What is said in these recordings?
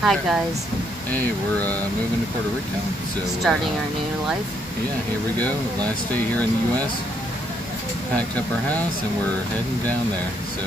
Hi guys, Hey, we're uh, moving to Puerto Rico. So starting uh, our new life. Yeah, here we go. Last day here in the U.S. Packed up our house and we're heading down there. So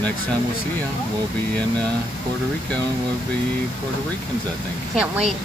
next time we'll see you, we'll be in uh, Puerto Rico and we'll be Puerto Ricans, I think. Can't wait.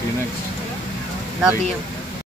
See you next. Love Bye. you.